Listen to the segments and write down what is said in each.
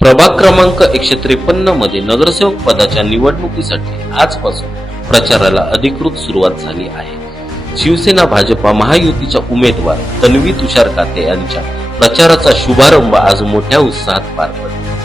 प्रभाग क्रमांक एकशे त्रेपन्नमध्ये नगरसेवक पदाच्या निवडणुकीसाठी आजपासून प्रचाराला अधिकृत सुरुवात झाली आहे. शिवसेना भाजपा महायुतीच्या उमेदवार तन्वी तुषार काते यांच्या प्रचाराचा शुभारंभ आज मोठ्या उत्साहात पार पडला.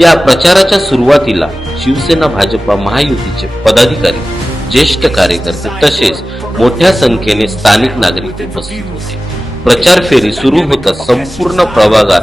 या प्रचाराच्या सुरुवातीला शिवसेना भाजपा महायुतीचे पदाधिकारी ज्येष्ठ कार्यकर्ते तसेच मोठ्या संख्येने स्थानिक नागरिक उपस्थित होते. प्रचार फेरी सुरू होताच संपूर्ण प्रभागात.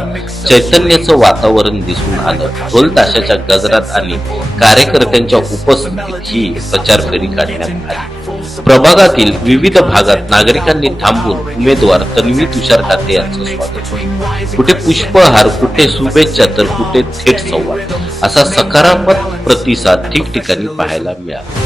चैतन्याचं वातावरण दिसून आलं. ढोल ताशाच्या गजरात आणि कार्यकर्त्यांच्या उपस्थितीत ही प्रचार फेरी काढण्यात आली. प्रभागातील विविध भागात नागरिकांनी थांबून उमेदवार तन्वी तुषार खाते यांचं स्वागत. केलं कुठे पुष्पहार कुठे शुभेच्छा तर कुठे थेट संवाद. असा सकारात्मक प्रतिसाद ठिकठिकाणी पाहायला मिळाला.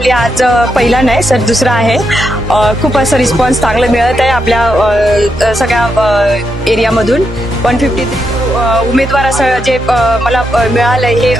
खाली आज पहिला नाही सर दुसरा आहे. खूप असं रिस्पॉन्स चांगला मिळत आहे आपल्या सगळ्या एरियामधून वन फिफ्टी थ्री उमेदवार असं जे मला मिळालं मिळालंय हे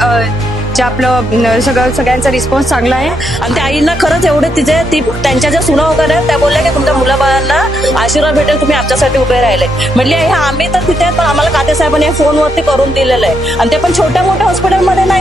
जे आपलं सगळं सगळ्यांचा रिस्पॉन्स चांगला आहे. आणि त्या आईंना खरंच एवढे तिचे ती त्यांच्या ज्या सुना वगैरे आहेत, त्या बोलल्या की तुमच्या मुलाबाळांना आशीर्वाद भेटेल तुम्ही आमच्यासाठी उभे राहिले. म्हटले हे आम्ही तर तिथे पण आम्हाला काते साहेबांनी हे फोनवरती करून दिलेलं आहे. आणि ते पण छोट्या मोठ्या हॉस्पिटल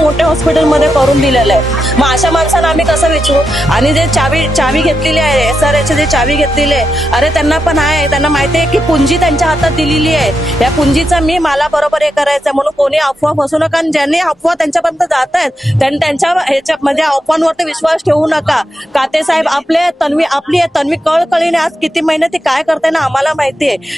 मोठ्या हॉस्पिटलमध्ये करून दिलेलं आहे. मग अशा माणसांना आम्ही कसं विचारू? आणि जे चावी चावी घेतलेली आहे एस आर जे चावी घेतलेली आहे अरे त्यांना पण आहे त्यांना माहिती आहे की पुंजी त्यांच्या हातात दिलेली आहे. या पुंजीचा मी मला बरोबर हे करायचं म्हणून कोणी अफवा फसू नका आणि ज्यांनी अफवा त्यांच्यापर्यंत जात आहेत त्यांनी त्यांच्या ह्याच्या म्हणजे अफवांवरती विश्वास ठेवू नका. काते साहेब आपले तन्वी आपली आहे तन्वी कळकळीने आज किती महिने ती काय करताय ना आम्हाला माहिती आहे.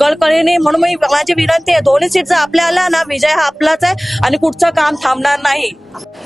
कळकळीने म्हणून मी माझी विनंती आहे दोन्ही सीट जर आपल्या आल्या ना विजय हा आपलाच आहे आणि कुठचं काम थांबणार नाही.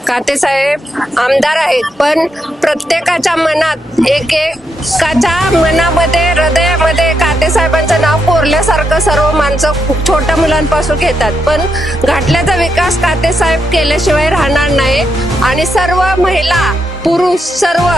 काते साहेब आमदार आहेत पण प्रत्येकाच्या मनात एक एकाच्या मनामध्ये हृदयामध्ये काते साहेबांचं नाव कोरल्यासारखं सर्व माणसं खूप छोट्या मुलांपासून घेतात. पण घाटल्याचा विकास काते साहेब केल्याशिवाय राहणार नाही आणि सर्व महिला पुरुष सर्व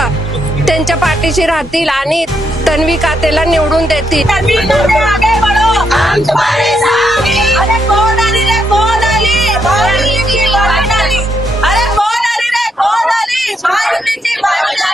त्यांच्या पाठीशी राहतील आणि तन्वी कातेला निवडून देतील.